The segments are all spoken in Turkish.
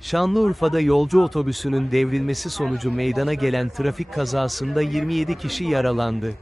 Şanlıurfa'da yolcu otobüsünün devrilmesi sonucu meydana gelen trafik kazasında 27 kişi yaralandı.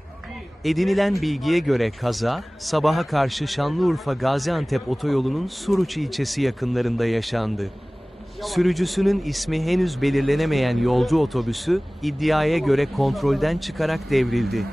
Edinilen bilgiye göre kaza, sabaha karşı Şanlıurfa-Gaziantep otoyolunun Suruç ilçesi yakınlarında yaşandı. Sürücüsünün ismi henüz belirlenemeyen yolcu otobüsü, iddiaya göre kontrolden çıkarak devrildi.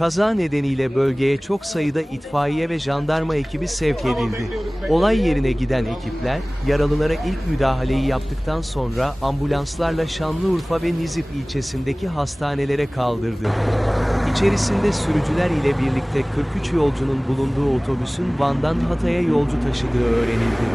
Kaza nedeniyle bölgeye çok sayıda itfaiye ve jandarma ekibi sevk edildi. Olay yerine giden ekipler, yaralılara ilk müdahaleyi yaptıktan sonra ambulanslarla Şanlıurfa ve Nizip ilçesindeki hastanelere kaldırdı. İçerisinde sürücüler ile birlikte 43 yolcunun bulunduğu otobüsün Van'dan Hatay'a yolcu taşıdığı öğrenildi.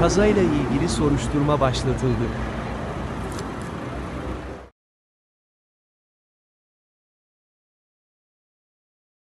Kazayla ilgili soruşturma başlatıldı.